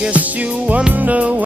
guess you wonder